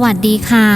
วัสดีค่ะ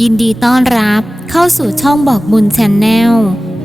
ยินดีต้อนรับเข้าสู่ช่องบอกบุญแชนแนล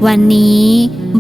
วันนี้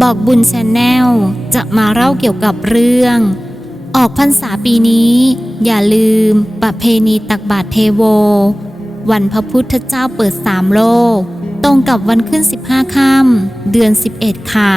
บอกบุญแชนแนลจะมาเล่าเกี่ยวกับเรื่อง ออกพรรษาปีนี้ อย่าลืมประเพณีตักบาตรเทโว วันพระพุทธเจ้าเปิดสามโลก ตรงกับวันขึ้น 15ค่ำเดือน 11 ค่ะ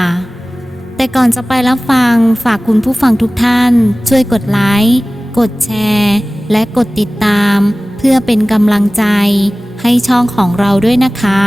แต่ก่อนจะไปรับฟังฝากคุณผู้ฟังทุกท่าน ช่วยกดไลค์กดแชร์ และกดติดตาม พื่อเป็นกำลังใจให้ช่องของเราด้วยนะคะ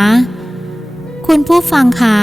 คุณผู้ฟังคะ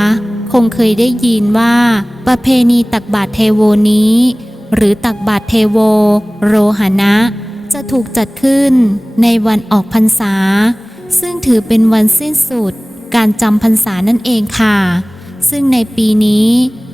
คงเคยได้ยินว่า ประเพณีตักบาตรเทโวนี้ หรือตักบาตรเทโว โรหณะ จะถูกจัดขึ้นในวันออกพรรษา ซึ่งถือเป็นวันสิ้นสุดการจำพรรษานั่นเองค่ะ ซึ่งในปีนี้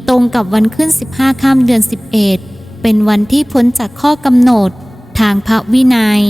ตรงกับวันขึ้น 15ค่ำเดือน 11 เป็นวันที่พ้นจากข้อกำหนด ทางพระวินัย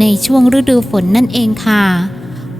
ในช่วงฤดูฝนนั่นเองค่ะ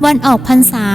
วันออกพรรษา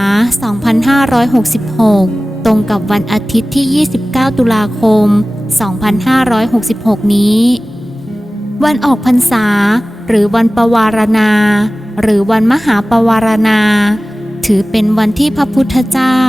2566 ตรงกับวันอาทิตย์ที่ 29 ตุลาคม 2566 นี้ วันออกพรรษา หรือวันปวารณา หรือวันมหาปวารณา ถือเป็นวันที่พระพุทธเจ้า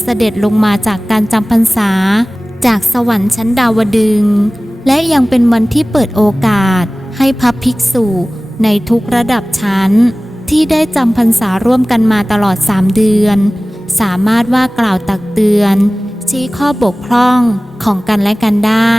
เสด็จลงมาจากการจำพรรษา จากสวรรค์ชั้นดาวดึงและยังเป็นวันที่เปิดโอกาสให้พระภิกษุ ในทุกระดับชั้น ที่ได้จำพรรษาร่วมกันมาตลอดสามเดือน สามารถว่ากล่าวตักเตือน ชี้ข้อบกพร่องของกันและกันได้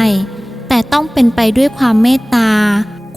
แต่ต้องเป็นไปด้วยความเมตตา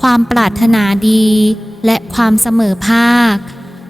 ความปรารถนาดี และความเสมอภาค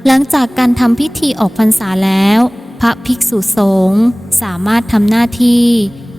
หลังจากการทำพิธีออกพรรษาแล้ว พระภิกษุสงฆ์สามารถทำหน้าที่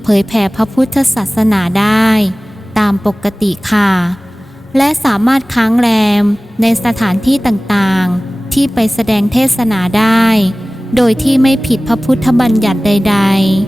เผยแผ่พระพุทธศาสนาได้ ตามปกติค่ะ และสามารถค้างแรมในสถานที่ต่างๆ ที่ไปแสดงเทศนาได้ โดยที่ไม่ผิดพระพุทธบัญญัติใด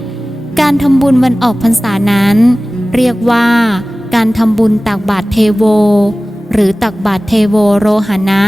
ๆ การทำบุญวันออกพรรษานั้น เรียกว่าการทำบุญตักบาตรเทโว หรือตักบาตรเทโวโรหณะ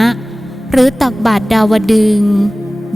หรือตักบาตรดาวดึง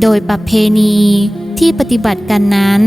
โดยประเพณีที่ปฏิบัติกันนั้น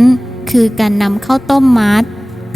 คือการนำข้าวต้มมัด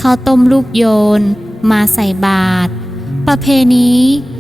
ข้าวต้มลูกโยน มาใส่บาตร ประเพณี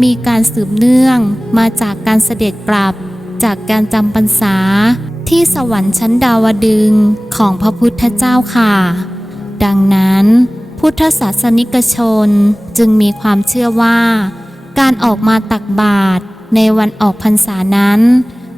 มีการสืบเนื่องมาจากการเสด็จกลับ จากการจำพรรษาที่สวรรค์ชั้นดาวดึงของพระพุทธเจ้าค่ะ ดังนั้นพุทธศาสนิกชนจึงมีความเชื่อว่า การออกมาตักบาตรในวันออกพรรษานั้น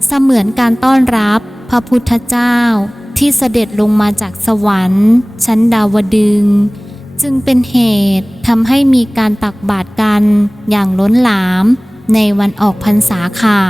เสมือนการต้อนรับพระพุทธเจ้าที่เสด็จลงมาจากสวรรค์ ชั้นดาวดึง จึงเป็นเหตุทำให้มีการตักบาตรกันอย่างล้นหลามในวันออกพรรษาค่ะ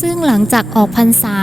ซึ่งหลังจากออกพรรษา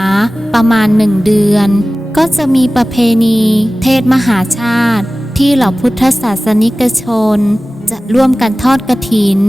ประมาณหนึ่งเดือน ก็จะมีประเพณีเทศมหาชาติ ที่เหล่าพุทธศาสนิกชน จะร่วมกันทอดกระถิน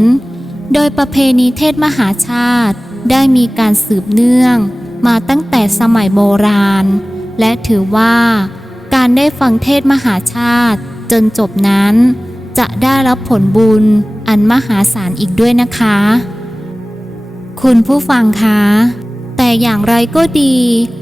โดยประเพณีเทศมหาชาติได้มีการสืบเนื่องมาตั้งแต่สมัยโบราณ และถือว่า การได้ฟังเทศมหาชาติ จนจบนั้น จะได้รับผลบุญอันมหาศาลอีกด้วยนะคะ คุณผู้ฟังคะ แต่อย่างไรก็ดี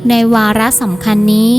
ในวาระสำคัญนี้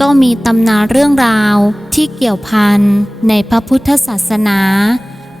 ก็มีตำนานเรื่องราวที่เกี่ยวพันในพระพุทธศาสนา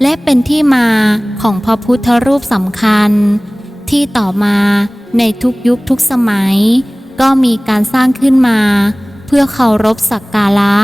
และเป็นที่มาของพระพุทธรูปสำคัญ ที่ต่อมาในทุกยุคทุกสมัย ก็มีการสร้างขึ้นมา เพื่อเคารพสักการะ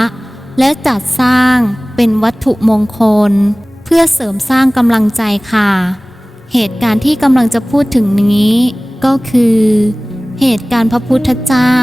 และจัดสร้างเป็นวัตถุมงคล เพื่อเสริมสร้างกำลังใจค่ะ เหตุการณ์ที่กำลังจะพูดถึงนี้ ก็คือ เหตุการณ์พระพุทธเจ้า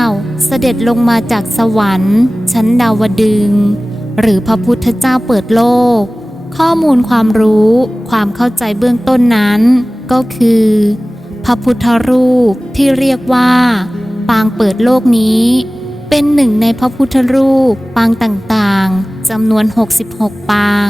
เสด็จลงมาจากสวรรค์ ชั้นดาวดึง หรือพระพุทธเจ้าเปิดโลก ข้อมูลความรู้ ความเข้าใจเบื้องต้นนั้น ก็คือพระพุทธรูปที่เรียกว่า ปางเปิดโลกนี้ เป็นหนึ่งในพระพุทธรูปปางต่างๆจำนวน 66 ปาง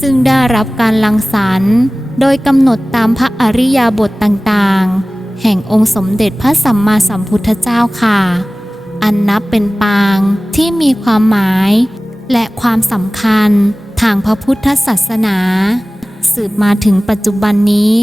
ซึ่งได้รับการลังสรรค์ โดยกำหนดตามพระอริยบทต่างๆ แห่งองค์สมเด็จพระสัมมาสัมพุทธเจ้าค่ะ อันนับเป็นปางที่มีความหมาย และความสำคัญทางพระพุทธศาสนา สืบมาถึงปัจจุบันนี้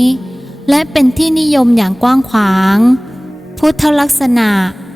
และเป็นที่นิยมอย่างกว้างขวาง พุทธลักษณะ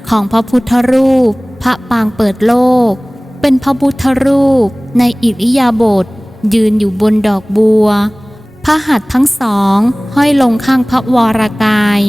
ของพระพุทธรูป ระปางเปิดโลก เป็นพระพุทธรูปในอิริยาบถยืนอยู่บนดอกบัว พระหัตถ์ทั้งสองห้อยลงข้างพระวรากาย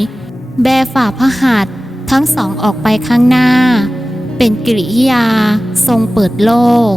แบฝ่าพระหัตถ์ทั้งสองออกไปข้างหน้า เป็นกิริยาทรงเปิดโลก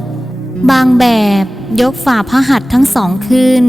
บางแบบยกฝ่าพระหัตถ์ทั้งสองขึ้น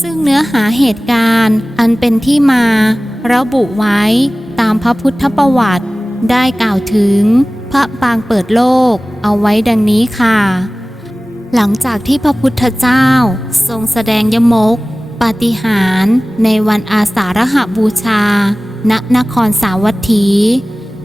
ซึ่งเนื้อหาเหตุการณ์อันเป็นที่มา ระบุไว้ตามพระพุทธประวัติได้กล่าวถึง พระปางเปิดโลกเอาไว้ดังนี้ค่ะ หลังจากที่พระพุทธเจ้าทรงแสดงยมก ปาฏิหาริย์ในวันอาสาฬหบูชา ณนครสาวัตถี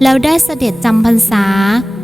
แล้วได้เสด็จจำพรรษา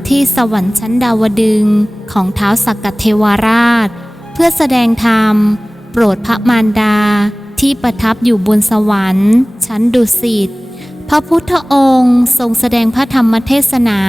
ที่สวรรค์ชั้นดาวดึงของเท้าสักกเทวราช เพื่อแสดงธรรม โปรดพระมารดาที่ประทับอยู่บนสวรรค์ ชั้นดุสิต พระพุทธองค์ทรงแสดงพระธรรมเทศนา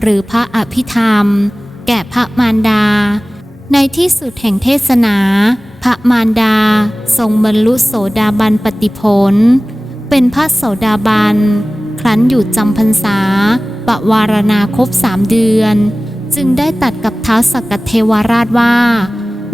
หรือพระอภิธรรม แก่พระมารดา ในที่สุดแห่งเทศนา พระมารดาทรงบรรลุโสดาบันปติผลเป็นพระโสดาบัน ครั้นอยู่จำพรรษาปวารณาครบสามเดือน จึงได้ตัดกับเท้าสักเทวราชว่า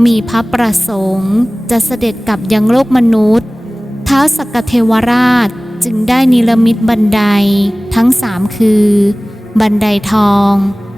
มีพระประสงค์จะเสด็จกลับยังโลกมนุษย์ท้าสักเทวราช จึงได้นิรมิตบันไดทั้งสามคือ บันไดทอง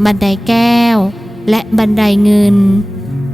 บันไดแก้ว และบันไดเงิน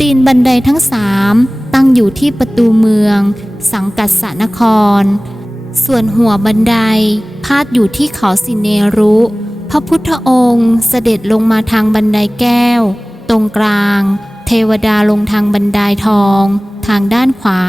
ตีนบันไดทั้งสามตั้งอยู่ที่ประตูเมือง สังกัดสนคร ส่วนหัวบันไดพาดอยู่ที่เขาสิเนรุ พระพุทธองค์เสด็จลงมาทางบันไดแก้ว ตรงกลาง เทวดาลงทางบันไดทอง ทางด้านขวา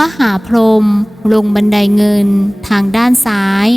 มหาพรหมลงบันไดเงินทางด้านซ้าย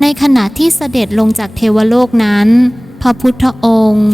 ในขณะที่เสด็จลงจากเทวโลกนั้น พระพุทธองค์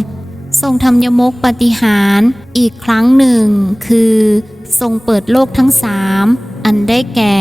ทรงทำยมกปฏิหารอีกครั้งหนึ่ง คือ ทรงเปิดโลกทั้งสามอันได้แก่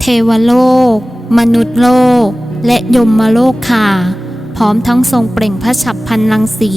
เทวโลก มนุษย์โลก และยมโลกค่ะ พร้อมทั้งทรงเปล่งพระฉับพันลังสี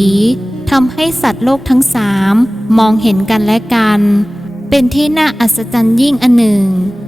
ทำให้สัตว์โลกทั้งสามมองเห็นกันและกัน เป็นที่น่าอัศจรรย์ยิ่งอันหนึ่ง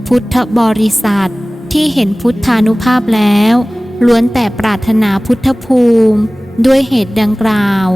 พุทธบริษัทที่เห็นพุทธานุภาพแล้ว ล้วนแต่ปรารถนาพุทธภูมิ ด้วยเหตุดังกล่าว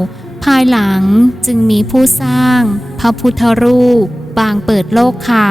ภายหลังจึงมีผู้สร้าง พระพุทธรูปปางเปิดโลกค่ะ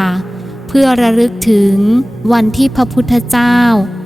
เพื่อระลึกถึงวันที่พระพุทธเจ้า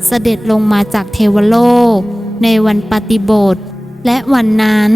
เสด็จลงมาจากเทวโลก ในวันปฏิบทและวันนั้น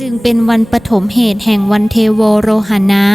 จึงเป็นวันปฐมเหตุแห่งวันเทโวโรหณะ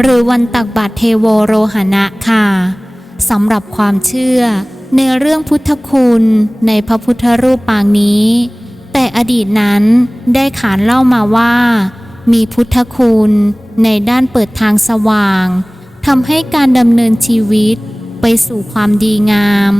หรือวันตักบาตรเทโวโรหณะค่ะสำหรับความเชื่อในเรื่องพุทธคุณในพระพุทธรูปปางนี้ แต่อดีตนั้นได้ขานเล่ามาว่า มีพุทธคุณในด้านเปิดทางสว่างทำให้การดำเนินชีวิตไปสู่ความดีงาม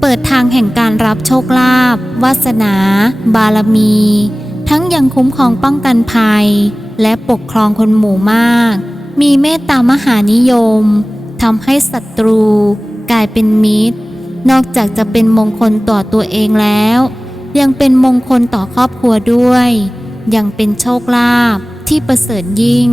เปิดทางแห่งการรับโชคลาภวาสนา บารมี ทั้งยังคุ้มครองป้องกันภัย และปกครองคนหมู่มาก มีเมตตามหานิยมทำให้ศัตรูกลายเป็นมิตร นอกจากจะเป็นมงคลต่อตัวเองแล้ว ยังเป็นมงคลต่อครอบครัวด้วย ยังเป็นโชคลาภที่ประเสริฐยิ่ง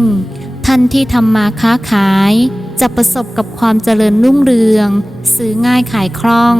ท่านที่ทำมาค้าขาย จะประสบกับความเจริญรุ่งเรือง ซื้อง่ายขายคล่อง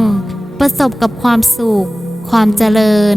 ประสบกับความสุข ความเจริญ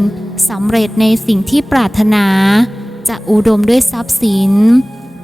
สำเร็จในสิ่งที่ปรารถนา จะอุดมด้วยทรัพย์สิน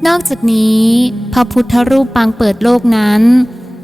นอกจากนี้ พระพุทธรูปปางเปิดโลกนั้น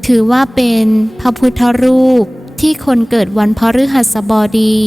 ถือว่าเป็นพระพุทธรูปที่คนเกิดวันพฤหัสบดี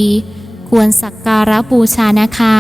ควรสักการะบูชานะคะ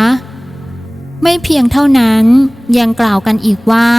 ไม่เพียงเท่านั้นยังกล่าวกันอีกว่า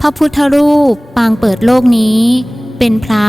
พระพุทธรูปปางเปิดโลกนี้ เป็นพระ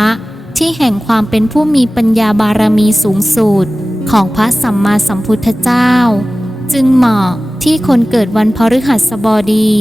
ที่แห่งความเป็นผู้มีปัญญาบารมีสูงสุดของพระสัมมาสัมพุทธเจ้า จึงเหมาะที่คนเกิดวันพฤหัสบดี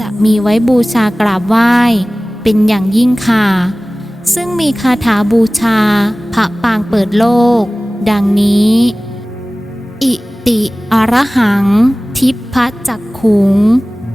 จะมีไว้บูชากราบไหว้ เป็นอย่างยิ่งค่ะ ซึ่งมีคาถาบูชาพระปางเปิดโลก ดังนี้ อิติอรหัง ทิพจักขุง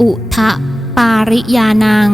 อุทะปาริยานัง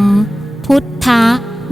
พุทธ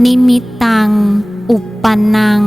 นิมิตัง อุปปันนัง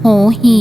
โหหิ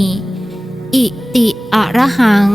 อิติอรหัง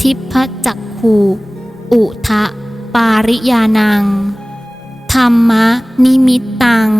ทิพจักขูอุทะปาริยานัง ธรรมะนิมิตตัง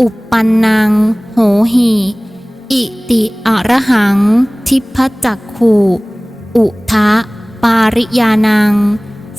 อุปปันนัง โหหิ อิติอรหัง ทิพจักขูอุทะปาริยานัง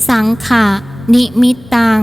สังขะนิมิตตัง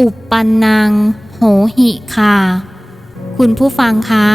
อุปปันนัง โหหิค่ะคุณผู้ฟังคะ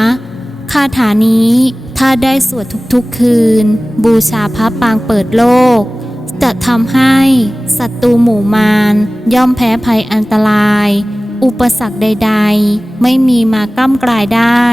คาถานี้ถ้าได้สวดทุกๆคืน บูชาพระปางเปิดโลก จะทำให้ศัตรูหมู่มารย่อมแพ้ภัยอันตราย อุปสรรคใด ๆ ไม่มีมากล้ำกลายได้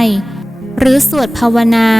หรือสวดภาวนา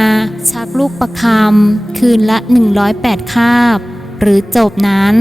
ชักลูกประคำคืนละ 108 คาบ หรือจบนั้น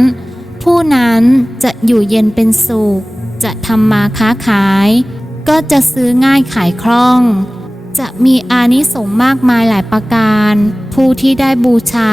ผู้นั้นจะอยู่เย็นเป็นสุข จะทำมาค้าขาย ก็จะซื้อง่ายขายคล่อง จะมีอานิสงส์มากมายหลายประการ ผู้ที่ได้บูชา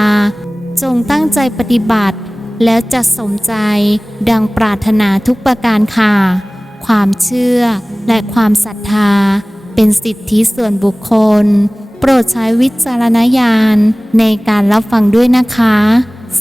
จงตั้งใจปฏิบัติ แล้วจะสมใจดังปรารถนาทุกประการค่ะ ความเชื่อและความศรัทธา เป็นสิทธิส่วนบุคคล โปรดใช้วิจารณญาณในการรับฟังด้วยนะคะ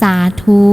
สาธุ